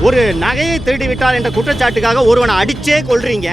ஒரு நகையை திருடி விட்டார் என்ற குற்றச்சாட்டுக்காக ஒருவனை அடிச்சே கொள்றீங்க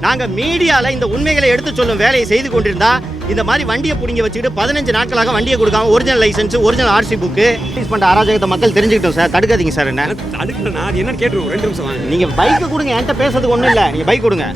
நாங்க மீடியால இந்த உண்மைகளை எடுத்து சொல்லும் வேலையை செய்து கொண்டிருந்தா இந்த மாதிரி வண்டியை பிடிங்க வச்சுக்கிட்டு பதினஞ்சு நாட்களாக வண்டியை கொடுக்காம original licence original RC book release பண்ற அராஜகத்தை மக்கள் தெரிஞ்சுக்கிட்டோம் சார். தடுக்காதீங்க சார் என்ன? அதுக்கு நான் என்னன்னு கேட்டுருவோம். ரெண்டு நிமிஷம் வாங்க. நீங்க பைக் கொடுங்க. என்கிட்ட பேசுறதுக்கு ஒண்ணும் இல்ல. நீங்க பைக் கொடுங்க.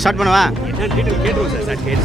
ஸ்டார்ட் பண்ணவா?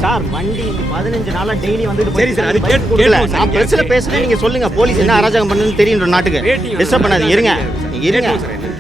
சார் வண்டி பதினஞ்சு நாளா டெய்லி வந்துட்டு சரி சார், அது சார். நான் பிரஸ்ல பேசுறேன் நீங்க சொல்லுங்க. போலீஸ் என்ன அராஜகம் பண்ணுன்னு தெரியும் நாட்டுக்கு. டிஸ்டர்ப் பண்ணாதீங்க இருங்க. இருங்க.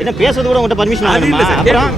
என்ன? பேசுறது கூட உங்கள்கிட்ட பர்மிஷன் ஆகணுமா அப்புறம்.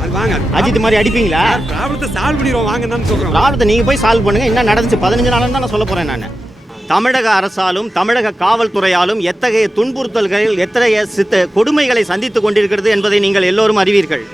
அஜித் மாதிரி அடிப்பீங்களா? ப்ராப்ளத்தை சால்வ் பண்ணிடுவோம் வாங்க தான் சொல்கிறோம் ப்ராப்ளத்தை நீங்க போய் சால்வ் பண்ணுங்க. என்ன நடந்துச்சு? பதினஞ்சு நாளும் தான் நான் சொல்ல போறேன் நான். தமிழக அரசாலும் தமிழக காவல்துறையாலும் எத்தகைய துன்புறுத்தல்கள் எத்தகைய சித்த கொடுமைகளை சந்தித்துக் கொண்டிருக்கிறது என்பதை நீங்கள் எல்லோரும் அறிவீர்கள்.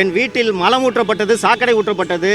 என் வீட்டில் மலம் ஊற்றப்பட்டது சாக்கடை ஊற்றப்பட்டது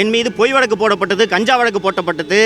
என் மீது பொய் வழக்கு போடப்பட்டது கஞ்சா வழக்கு போட்டப்பட்டது.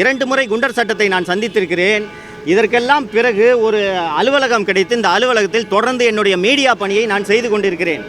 இரண்டு முறை குண்டர் சட்டத்தை நான் சந்தித்திருக்கிறேன். இதற்கெல்லாம் பிறகு ஒரு அலுவலகம் கிடைத்து இந்த அலுவலகத்தில் தொடர்ந்து என்னுடைய மீடியா பணியை நான் செய்து கொண்டிருக்கிறேன்.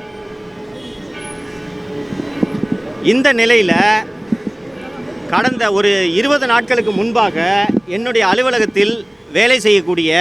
இந்த நிலையில் கடந்த ஒரு இருபது நாட்களுக்கு முன்பாக என்னுடைய அலுவலகத்தில் வேலை செய்யக்கூடிய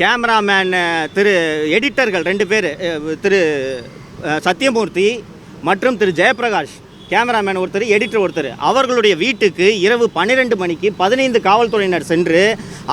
கேமராமேன் திரு எடிட்டர்கள் ரெண்டு பேர் திரு சத்யமூர்த்தி மற்றும் திரு ஜெயபிரகாஷ் கேமராமேன் ஒருத்தர் எடிட்டர் ஒருத்தர் அவர்களுடைய வீட்டுக்கு இரவு பன்னிரெண்டு மணிக்கு பதினைந்து காவல்துறையினர் சென்று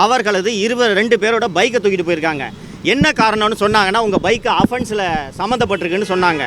அவர்களது இருவர் ரெண்டு பேரோட பைக்கை தூக்கிட்டு போயிருக்காங்க. என்ன காரணம்னு சொன்னாங்கன்னா உங்கள் பைக்கு அஃபென்ஸில் சம்மந்தப்பட்டிருக்குன்னு சொன்னாங்க.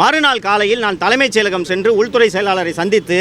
மறுநாள் காலையில் நான் தலைமைச் செயலகம் சென்று உள்துறை செயலாளரை சந்தித்து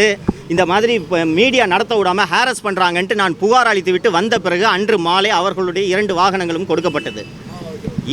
இந்த மாதிரி இப்போ மீடியா நடத்த விடாமல் ஹாரஸ் பண்ணுறாங்கன்ட்டு நான் புகார் அளித்து விட்டு வந்த பிறகு அன்று மாலை அவர்களுடைய இரண்டு வாகனங்களும் கொடுக்கப்பட்டது.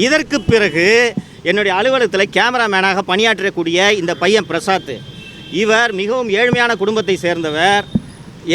இதற்கு பிறகு என்னுடைய அலுவலகத்தில் கேமராமேனாக பணியாற்றக்கூடிய இந்த பையன் பிரசாத். இவர் மிகவும் ஏழ்மையான குடும்பத்தை சேர்ந்தவர்.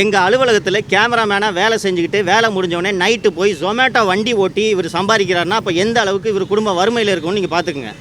எங்கள் அலுவலகத்தில் கேமராமேனாக வேலை செஞ்சுக்கிட்டு வேலை முடிஞ்சவொடனே நைட்டு போய் ஜொமேட்டோ வண்டி ஓட்டி இவர் சம்பாதிக்கிறாருன்னா அப்போ எந்த அளவுக்கு இவர் குடும்ப வறுமையில் இருக்கும்னு நீங்கள் பார்த்துக்குங்க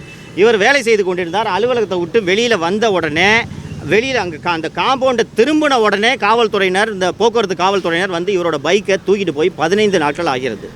இவர் வேலை செய்து கொண்டிருந்தார். அலுவலகத்தை விட்டு வெளியில் வந்த உடனே வெளியில் அங்கே அந்த காம்பவுண்டை திரும்பின உடனே காவல்துறையினர் இந்த போக்குவரத்து காவல்துறையினர் வந்து இவரோட பைக்கை தூக்கிட்டு போய் பதினைந்து நாட்கள் ஆகிறது.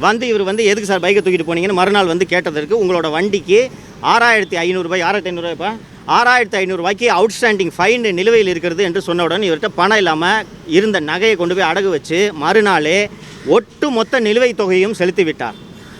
வந்து இவர் வந்து எதுக்கு சார் பைக்கை தூக்கிட்டு போனீங்கன்னு மறுநாள் வந்து கேட்டதற்கு உங்களோட வண்டிக்கு ஆறாயிரத்தி ஐநூறுரூபாய் ஆறாயிரத்தி ஐநூறுரூபாய்ப்பா ஆறாயிரத்தி ஐநூறுரூவாய்க்கு அவுட்ஸ்டாண்டிங் ஃபைன் நிலுவையில் இருக்கிறது என்று சொன்னவுடன் இவர்கிட்ட பணம் இல்லாமல் இருந்த நகையை கொண்டு போய் அடகு வச்சு மறுநாளே ஒட்டு மொத்த நிலுவைத் தொகையும் செலுத்தி விட்டார்.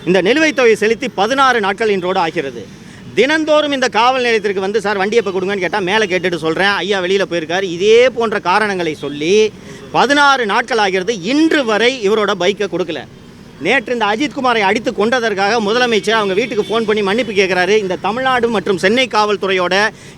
இந்த நிலுவைத் தொகையை செலுத்தி பதினாறு நாட்கள் இன்றோடு ஆகிறது. தினந்தோறும் இந்த காவல் நிலையத்திற்கு வந்து சார் வண்டி எப்போ கொடுங்கன்னு கேட்டால் மேலே கேட்டுட்டு சொல்கிறேன் ஐயா வெளியில் போயிருக்காரு. இதே போன்ற காரணங்களை சொல்லி பதினாறு நாட்கள் ஆகிறது. இன்று வரை இவரோட பைக்கை கொடுக்கல. நேற்று இந்த அஜித்குமாரை அடித்து கொண்டதற்காக முதலமைச்சர் அவங்க வீட்டுக்கு ஃபோன் பண்ணி மன்னிப்பு கேட்குறாரு. இந்த தமிழ்நாடு மற்றும் சென்னை காவல்துறையோட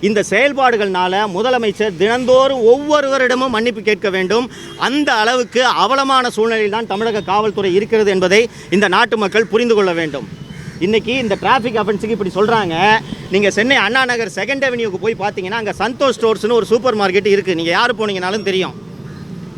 இந்த செயல்பாடுகள்னால முதலமைச்சர் தினந்தோறும் ஒவ்வொருவரிடமும் மன்னிப்பு கேட்க வேண்டும். அந்த அளவுக்கு அவலமான சூழ்நிலையில் தான் தமிழக காவல்துறை இருக்கிறது என்பதை இந்த நாட்டு மக்கள் புரிந்து கொள்ள வேண்டும். இன்னைக்கு இந்த டிராஃபிக் அஃபென்ஸுக்கு இப்படி சொல்கிறாங்க நீங்கள் சென்னை அண்ணா நகர் செகண்ட் அவென்யூக்கு போய் பார்த்தீங்கன்னா அங்கே சந்தோஷ் ஸ்டோர்ஸ்னு ஒரு சூப்பர் மார்க்கெட் இருக்குது நீங்கள் யார் போனீங்கனாலும் தெரியும்.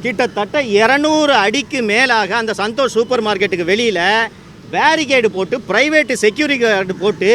கிட்டத்தட்ட இரநூறு அடிக்கு மேலாக அந்த சந்தோஷ் சூப்பர் மார்க்கெட்டுக்கு வெளியில் பேரிகேடு போட்டு ப்ரைவேட்டு செக்யூரிட்டி கார்டு போட்டு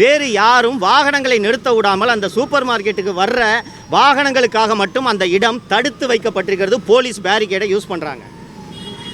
வேறு யாரும் வாகனங்களை நிறுத்த விடாமல் அந்த சூப்பர் மார்க்கெட்டுக்கு வர்ற வாகனங்களுக்காக மட்டும் அந்த இடம் தடுத்து வைக்கப்பட்டிருக்கிறது. போலீஸ் பேரிகேடை யூஸ் பண்ணுறாங்க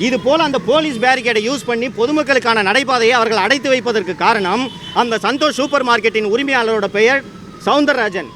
இது போல் அந்த போலீஸ் பேரிகேடை யூஸ் பண்ணி பொதுமக்களுக்கான நடைபாதையை அவர்கள் அடைத்து வைப்பதற்கு காரணம் அந்த சந்தோஷ் சூப்பர் மார்க்கெட்டின் உரிமையாளரோட பெயர் சவுந்தரராஜன்.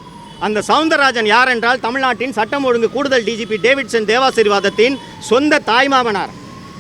அந்த சவுந்தரராஜன் யார் என்றால் தமிழ்நாட்டின் சட்டம் ஒழுங்கு கூடுதல் டிஜிபி டேவிட்சன் தேவாசீர்வாதத்தின் சொந்த தாய்மாமனார்.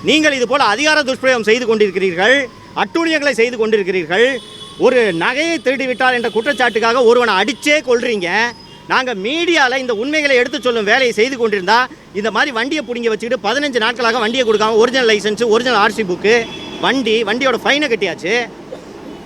நீங்கள் இது போல் அதிகார துஷ்பிரயோகம் செய்து கொண்டிருக்கிறீர்கள் அட்டூழியங்களை செய்து கொண்டிருக்கிறீர்கள் ஒரு நகையை திருடிவிட்டார் என்ற குற்றச்சாட்டுக்காக ஒருவனை அடிச்சே கொள்றீங்க நாங்கள் மீடியாவில் இந்த உண்மைகளை எடுத்து சொல்லும் வேலையை செய்து கொண்டிருந்தா இந்த மாதிரி வண்டியை பிடிங்க வச்சுக்கிட்டு பதினஞ்சு நாட்களாக வண்டியை கொடுக்காம original licence original RC book வண்டி வண்டியோட ஃபைனை கட்டியாச்சு.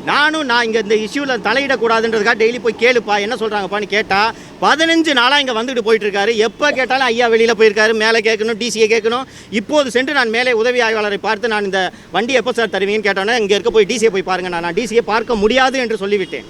நானும் நான் இங்கே இந்த இஷ்யூவில் தலையிடக்கூடாதுன்றதுக்காக டெய்லி போய் கேளுப்பா. என்ன சொல்கிறாங்கப்பான்னு கேட்டால் பதினஞ்சு நாளாக இங்கே வந்துட்டு போயிட்டுருக்காரு. எப்போ கேட்டாலும் ஐயா வெளியில் போயிருக்காரு மேலே கேட்கணும் டிசியை கேட்கணும். இப்போது சென்று நான் மேலே உதவி ஆய்வாளரை பார்த்து நான் இந்த வண்டி எப்போ சார் தருவீங்கன்னு கேட்டோன்னே இங்கே இருக்க போய் டிசியை போய் பாருங்க நான். டிசியை பார்க்க முடியாது என்று சொல்லிவிட்டேன்.